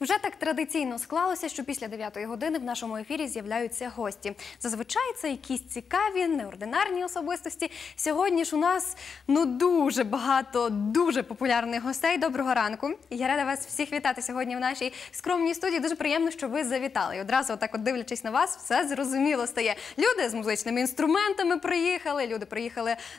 Вже так традиційно склалося, що після 9 години в нашому ефірі з'являються гості. Зазвичай це якісь цікаві, неординарні особистості. Сьогодні ж у нас ну дуже багато дуже популярних гостей. Доброго ранку. Я рада вас всіх вітати сьогодні в нашій скромній студії. Дуже приємно, що ви завітали. І одразу, отак, от дивлячись на вас, все зрозуміло стає. Люди з музичними інструментами приїхали. Люди приїхали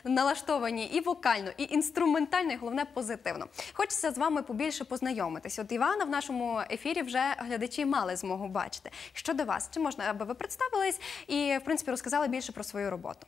налаштовані і вокально, і інструментально, і головне позитивно. Хочеться з вами побільше познайомитись. От Івана в нашому ефірі вже глядачі мали змогу бачити. Щодо вас, чи можна, аби ви представились і в принципі розказали більше про свою роботу?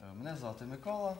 Е, Мене звати Микола.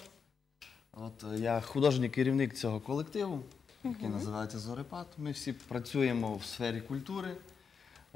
От е, я художній керівник цього колективу, який називається Зорепад. Ми всі працюємо в сфері культури.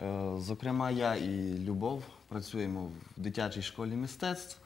Е, Зокрема, я і Любов працюємо в дитячій школі мистецтв.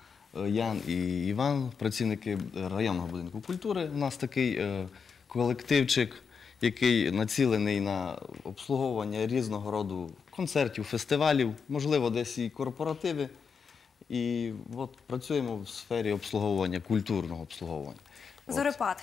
Ян і Іван, працівники районного будинку культури. У нас такий колективчик, який націлений на обслуговування різного роду концертів, фестивалів, можливо, десь і корпоративи. І от працюємо в сфері обслуговування, культурного обслуговування.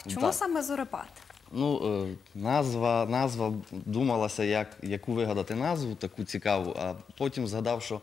От. Чому Так. саме зорепад? Ну, е, назва, назва думалася, як, яку вигадати назву, таку цікаву, а потім згадав, що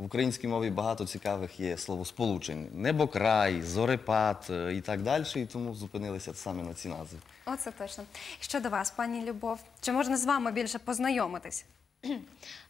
в українській мові багато цікавих є словосполучень. Небокрай, зорепад е, і так далі, і тому зупинилися саме на ці назви. Оце точно. Щодо вас, пані Любов, чи можна з вами більше познайомитись?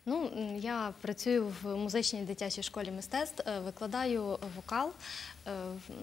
Ну, я працюю в музичній дитячій школі мистецтв, е, викладаю вокал, е,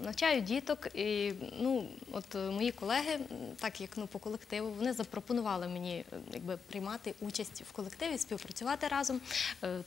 навчаю діток. І ну, от мої колеги, так як ну, по колективу, вони запропонували мені якби, приймати участь в колективі, співпрацювати разом.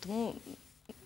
Тому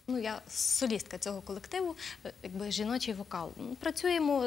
ну, я солістка цього колективу, е, якби жіночий вокал. Працюємо,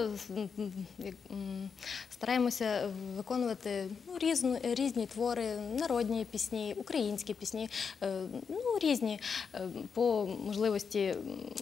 як, м, стараємося виконувати ну, різно, різні твори, народні пісні, українські пісні, е, ну, різні е, по можливості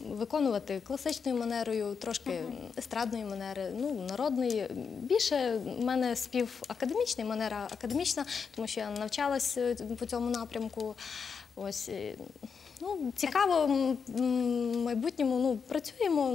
виконувати класичною манерою, трошки естрадної манери, ну, народної. Більше в мене спів академічний, манера академічна, тому що я навчалась по цьому напрямку. Ось ну цікаво м, в майбутньому. Ну працюємо,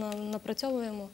на- напрацьовуємо.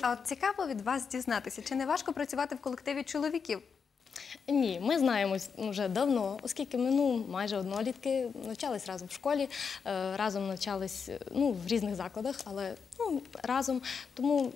А от цікаво від вас дізнатися, чи не важко працювати в колективі чоловіків? Ні, ми знаємось вже давно, оскільки ми ну, майже однолітки навчались разом в школі, е, разом навчались е, ну, в різних закладах, але ну, разом. Тому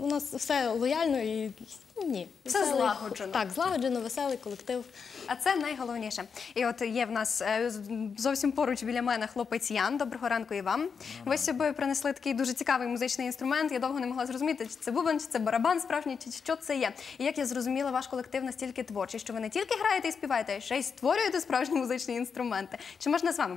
у нас все лояльно і ну, ні. Все веселий- злагоджено. Так, злагоджено, веселий колектив. А це найголовніше. І от є в нас е, зовсім поруч біля мене хлопець Ян. Доброго ранку і вам. Ви з собою принесли такий дуже цікавий музичний інструмент. Я довго не могла зрозуміти, чи це бубен, чи це барабан справжній, чи що це є. І як я зрозуміла, ваш колектив настільки творчий, що ви не тільки граєте і співаєте, а ще й створюєте справжні музичні інструменти. Чи можна з вами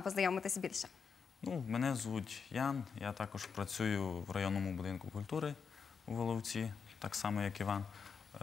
познайомитися більше? Ну, мене звуть Ян. Я також працюю в районному будинку культури у Воловці, так само як Іван.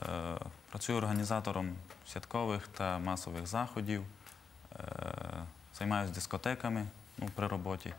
Е, працюю організатором святкових та масових заходів, е, займаюся дискотеками ну, при роботі.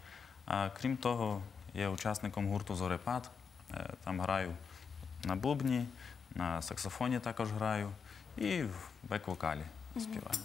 А крім того, є учасником гурту Зорепад. Е, там граю на бубні, на саксофоні також граю і в бек-вокалі співаю.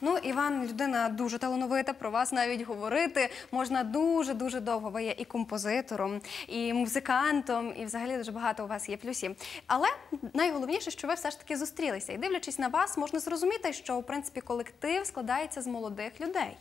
Ну, Іван, людина дуже талановита. Про вас навіть говорити можна дуже дуже довго. Ви є і композитором, і музикантом, і взагалі дуже багато у вас є плюсів. Але найголовніше, що ви все ж таки зустрілися. І дивлячись на вас, можна зрозуміти, що в принципі колектив складається з молодих людей.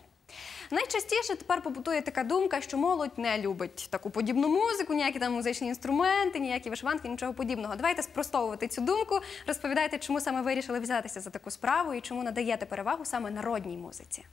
Найчастіше тепер побутує така думка, що молодь не любить таку подібну музику, ніякі там музичні інструменти, ніякі вишиванки, нічого подібного. Давайте спростовувати цю думку. Розповідайте, чому саме вирішили взятися за таку справу і чому надаєте перевагу саме народній музиці.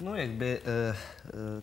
Ну, якби е, е,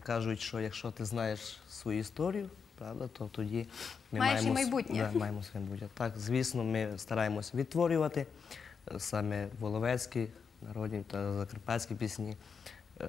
кажуть, що якщо ти знаєш свою історію, правда, то тоді ми Маєш маємо, с- майбутнє. Да, маємо своє майбутнє. Так, звісно, ми стараємося відтворювати е, саме воловецькі, народні та закарпатські пісні. Е,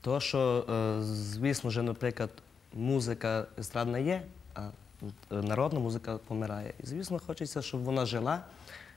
то, що, е, звісно ж, наприклад, музика естрадна є, а народна музика помирає. І, звісно, хочеться, щоб вона жила,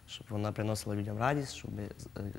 щоб вона приносила людям радість, щоб е,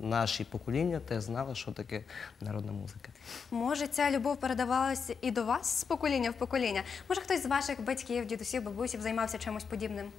наші покоління теж знали, що таке народна музика. Може, ця любов передавалася і до вас з покоління в покоління? Може, хтось з ваших батьків, дідусів, бабусів займався чимось подібним?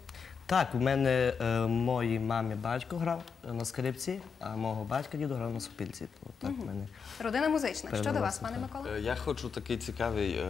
Так, у мене е, моїй мамі батько грав е, на скрипці, а мого батька діду грав на супільці. Так в мене. Родина музична. Що до вас, пане так. Микола? Е, Я хочу такий цікавий е,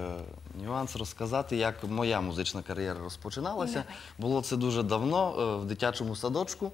нюанс розказати, як моя музична кар'єра розпочиналася. Давай. Було це дуже давно е, в дитячому садочку.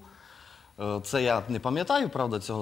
Е, Це я не пам'ятаю, правда, цього,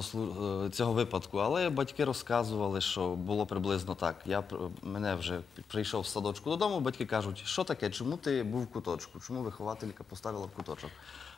е, цього випадку, але батьки розказували, що було приблизно так. Я мене вже прийшов з садочку додому, батьки кажуть, що таке, чому ти був в куточку, чому вихователька поставила в куточок.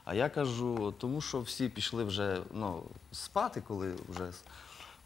А я кажу, тому що всі пішли вже ну, спати, коли вже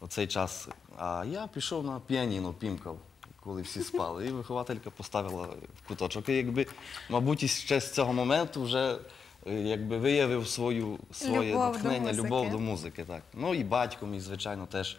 оцей час. А я пішов на піаніно, пімкав, коли всі спали. І вихователька поставила в куточок. І якби, мабуть, ще з цього моменту вже е, якби виявив свою своє Любов до натхнення, музики. любов до музики. Так. Ну і батько мій, звичайно, теж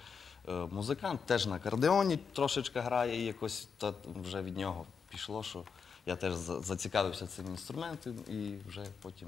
е, музикант, теж на кардеоні трошечки грає, і якось та, вже від нього пішло, що я теж за- зацікавився цим інструментом і вже потім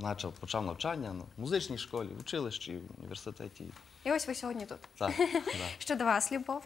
почав, почав навчання на музичній школі, в училищі, в університеті. І ось ви сьогодні тут. Так, да. Щодо вас, Любов.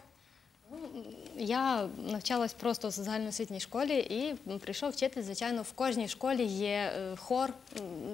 Я навчалась просто в загальноосвітній школі і прийшов вчити звичайно, в кожній школі є е, хор.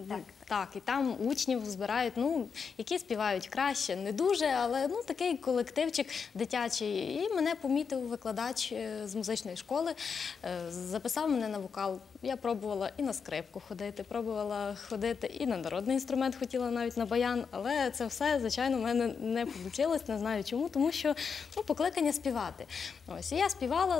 Так. Так, і там учнів збирають, ну, які співають краще, не дуже, але ну, такий колективчик дитячий. І мене помітив викладач е, з музичної школи, е, записав мене на вокал. Я пробувала і на скрипку ходити, пробувала ходити і на народний інструмент, хотіла навіть на баян, але це все, звичайно, в мене не вийшло, не знаю чому, тому що ну, покликання співати. Ось і я співала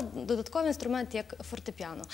додатковий інструмент як фортепіано.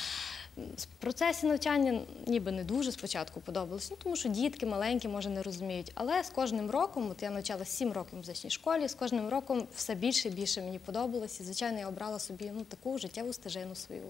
В процесі навчання ніби не дуже спочатку подобалось, ну тому що дітки маленькі, може, не розуміють. Але з кожним роком, от я навчалася 7 років в музичній школі, з кожним роком все більше і більше мені подобалось. І, звичайно, я обрала собі ну, таку життєву стежину свою,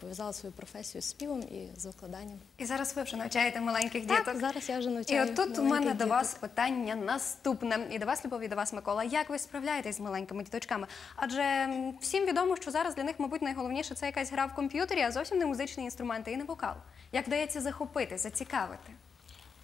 пов'язала свою професію з співом і з викладанням. І зараз ви вже навчаєте маленьких Так, діток. зараз я вже І навчаю. от тут у мене до вас питання наступне. І до вас, Любов, і до вас, Микола. Як ви справляєтесь з маленькими діточками? Адже всім відомо, що зараз для них, мабуть, найголовніше це якась гра в комп'ютері, а зовсім не інструменти і не вокал. Як вдається захопити, зацікавити?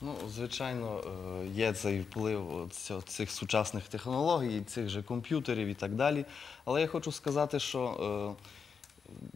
Ну, звичайно, е, є цей вплив цих сучасних технологій, цих же комп'ютерів і так далі. Але я хочу сказати, що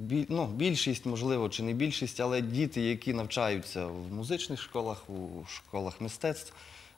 е, ну, більшість, можливо, чи не більшість, але діти, які навчаються в музичних школах, у школах мистецтв,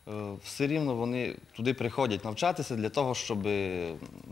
е, все рівно вони туди приходять навчатися для того, щоб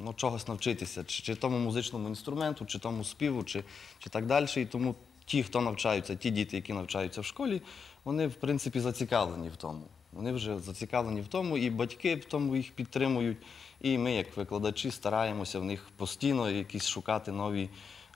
ну, чогось навчитися, чи, чи тому музичному інструменту, чи тому співу, чи, чи так далі. І тому ті, хто навчаються, ті діти, які навчаються в школі, вони, в принципі, зацікавлені в тому. Вони вже зацікавлені в тому, і батьки в тому їх підтримують. І ми, як викладачі, стараємося в них постійно якісь шукати нові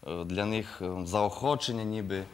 е, для них е, заохочення, ніби.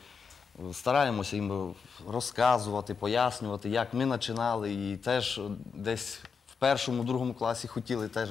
Стараємося їм розказувати, пояснювати, як ми починали, і теж десь в першому, другому класі хотіли теж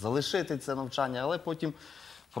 залишити це навчання, але потім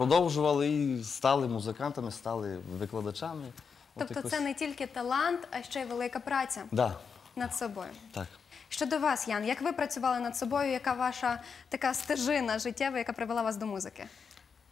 продовжували і стали музикантами, стали викладачами. Тобто якось- це не тільки талант, а ще й велика праця Да, над собою. так. Щодо вас, Ян, як ви працювали над собою? Яка ваша така стежина життєва, яка привела вас до музики?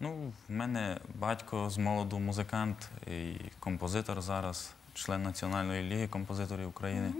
Ну, в мене батько з молоду музикант і композитор зараз, член Національної ліги композиторів України.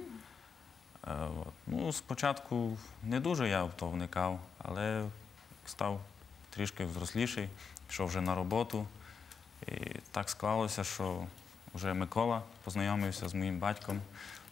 Е, от. Ну, спочатку не дуже я в то вникав, але став трішки взросліший, пішов вже на роботу. І так склалося, що вже Микола познайомився з моїм батьком,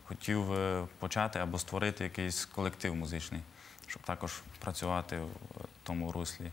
хотів е, почати або створити якийсь колектив музичний, щоб також працювати в тому руслі.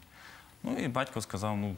Ну і батько сказав: ну,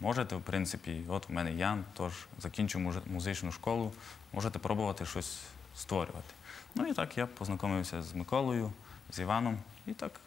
можете, в принципі, от в мене Ян, тож закінчив музичну школу, можете пробувати щось створювати. Ну і так я познайомився з Миколою, з Іваном, і так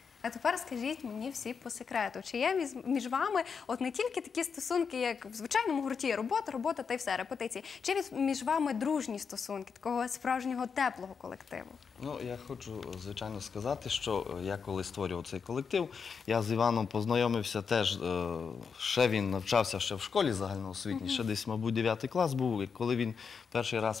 А тепер скажіть мені всі по секрету, чи є між, вами от не тільки такі стосунки, як в звичайному гурті робота, робота та й все, репетиції. Чи між вами дружні стосунки, такого справжнього теплого колективу? Ну, я хочу, звичайно, сказати, що е, я коли створював цей колектив, я з Іваном познайомився теж, е, ще він навчався ще в школі загальноосвітній, ще десь, мабуть, 9 клас був. І коли він перший раз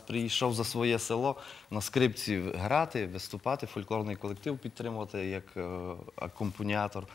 прийшов за своє село на скрипці грати, виступати, фольклорний колектив підтримувати як е, акомпаніатор.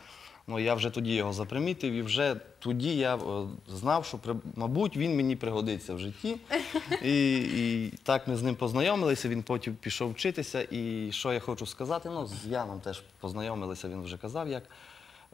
Ну, я вже тоді його запримітив, і вже тоді я е, знав, що при- мабуть він мені пригодиться в житті. І, і так ми з ним познайомилися. Він потім пішов вчитися. І що я хочу сказати? Ну, з Яном теж познайомилися, він вже казав як.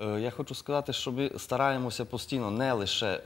Е, Я хочу сказати, що ми стараємося постійно не лише е,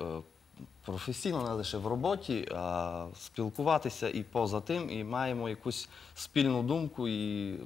професійно, не лише в роботі, а спілкуватися і поза тим, і маємо якусь спільну думку і м,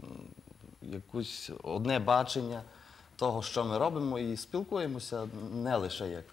якусь одне бачення того, що ми робимо, і спілкуємося не лише як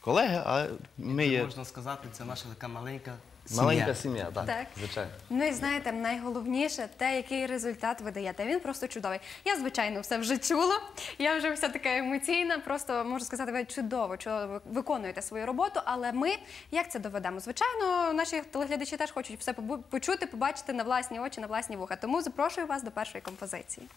колеги, а ми є. можна сказати, це наша така маленька Маленька сім'я, так, Так. звичайно. Ну і знаєте, найголовніше те, який результат ви даєте. Він просто чудовий. Я, звичайно, все вже чула. Я вже вся така емоційна. Просто можу сказати, ви чудово, чудово ви виконуєте свою роботу. Але ми як це доведемо? Звичайно, наші телеглядачі теж хочуть все побу- почути, побачити на власні очі, на власні вуха. Тому запрошую вас до першої композиції.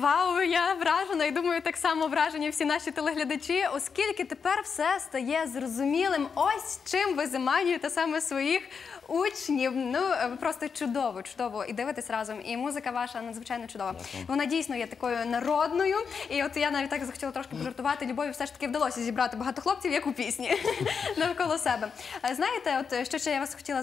Вау, я вражена і думаю, так само вражені всі наші телеглядачі, оскільки тепер все стає зрозумілим. Ось чим ви заманюєте саме своїх учнів. Ну е, просто чудово, чудово. І дивитись разом. І музика ваша надзвичайно чудова. Вона дійсно є такою народною. І от я навіть так захотіла трошки пожартувати. Любові все ж таки вдалося зібрати багато хлопців, як у пісні навколо себе. Е, Знаєте, от що ще я вас хотіла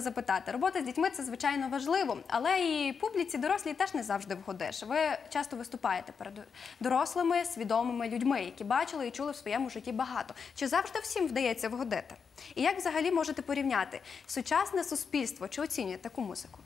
запитати? Робота з дітьми це звичайно важливо, але і публіці дорослій теж не завжди вгодиш. Ви часто виступаєте перед дорослими, свідомими людьми, які бачили і чули в своєму житті багато. Чи завжди всім вдається вгодити? І як взагалі можете порівняти сучасне суспільство? Чи оцінює таку музику?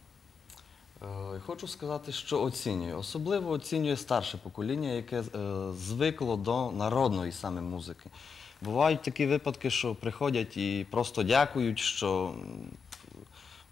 Е, Хочу сказати, що оцінюю. Особливо оцінює старше покоління, яке е, звикло до народної саме музики. Бувають такі випадки, що приходять і просто дякують, що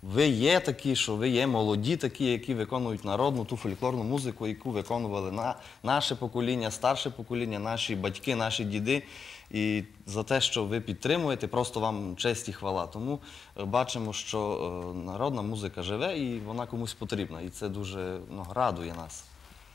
ви є такі, що ви є молоді такі, які виконують народну ту фольклорну музику, яку виконували на, наше покоління, старше покоління, наші батьки, наші діди. І за те, що ви підтримуєте, просто вам честь і хвала. Тому е, бачимо, що е, народна музика живе і вона комусь потрібна. І це дуже ну, радує нас.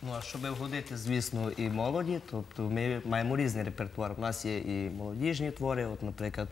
Ну а щоб вгодити, звісно, і молоді, тобто ми маємо різний репертуар. У нас є і молодіжні твори. От, наприклад,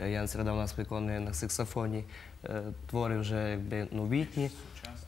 е, Ян Середа у нас виконує на саксофоні е, твори вже якби новітні,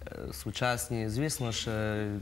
е, сучасні. Звісно ж, е,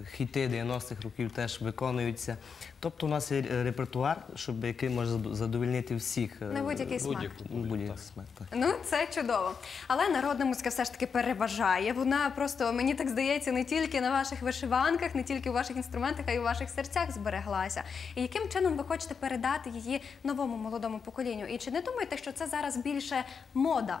хіти 90-х років теж виконуються. Тобто у нас є репертуар, щоб який може задовольнити всіх. е, На будь-який смак. будь-який смак. Так. Ну, це чудово. Але народна музика все ж таки переважає. Вона просто, мені так здається, не тільки на ваших вишиванках, не тільки у ваших інструментах, а й у ваших серцях збереглася. І яким чином ви хочете передати її новому молодому поколінню? І чи не думаєте, що це зараз більше мода?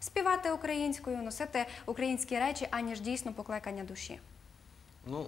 Співати українською, носити українські речі, аніж дійсно покликання душі? Ну,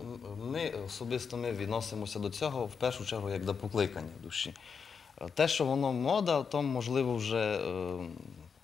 ми особисто ми відносимося до цього в першу чергу як до покликання душі. Те, що воно мода, то можливо вже е,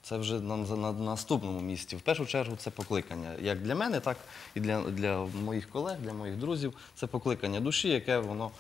це вже на, на наступному місці. В першу чергу це покликання. Як для мене, так і для, для моїх колег, для моїх друзів. Це покликання душі, яке воно,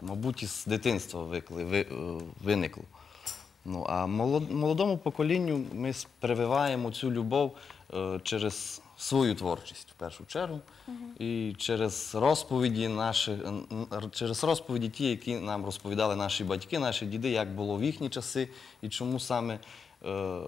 мабуть, із дитинства викли, ви, е, виникло. Ну, а молод- молодому поколінню ми прививаємо цю любов е, через свою творчість в першу чергу, і через розповіді наші, н- через розповіді ті, які нам розповідали наші батьки, наші діди, як було в їхні часи і чому саме е,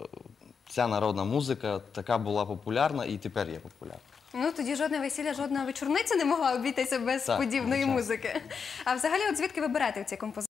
ця народна музика така була популярна і тепер є популярна. Ну тоді жодне весілля, жодна вечорниця не могла обійтися без Так, подібної звичайно. музики. А взагалі, от звідки ви берете ці композиції?